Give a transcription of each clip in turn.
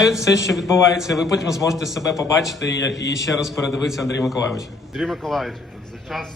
знають все, що відбувається. Ви потім зможете себе побачити і, ще раз передивитися Андрія Миколайовича. Андрій Миколаївич, за час,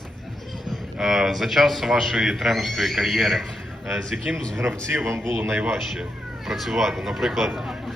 е, за час вашої тренерської кар'єри, е, з яким з гравців вам було найважче працювати? Наприклад,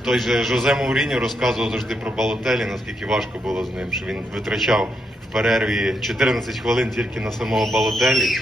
той же Жозе Мауріньо розказував завжди про Балотелі, наскільки важко було з ним, що він витрачав в перерві 14 хвилин тільки на самого Балотелі.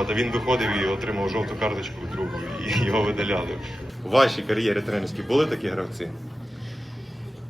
От, а він виходив і отримав жовту карточку другу, і його видаляли. У вашій кар'єрі тренерській були такі гравці?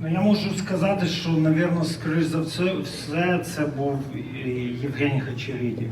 Ну, я можу сказати, що, напевно, скоріш за все, все це був е, Євгеній Хачеріді.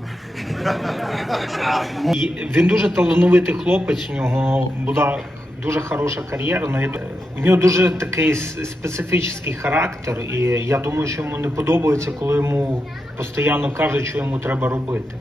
І Він дуже талановитий хлопець, у нього була дуже хороша кар'єра. але я- У нього дуже такий специфічний характер, і я думаю, що йому не подобається, коли йому постійно кажуть, що йому треба робити.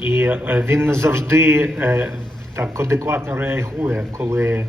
І е, він не завжди е, так адекватно реагує, коли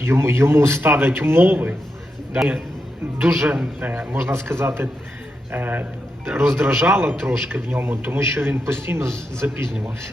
йому, йому ставлять умови. Да. Дуже, е, можна сказати, е, роздражало трошки в ньому, тому що він постійно запізнювався.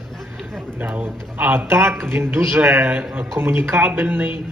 Да, от. А так він дуже комунікабельний,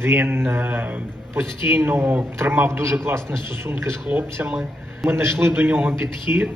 він е, постійно тримав дуже класні стосунки з хлопцями. Ми знайшли до нього підхід.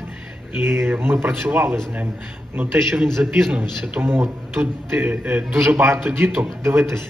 І ми працювали з ним. Ну те, що він запізнився, тому тут е, е, дуже багато діток. Дивитись,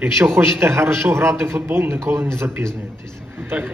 якщо хочете хорошо грати в футбол, ніколи не запізнюєтесь. Так,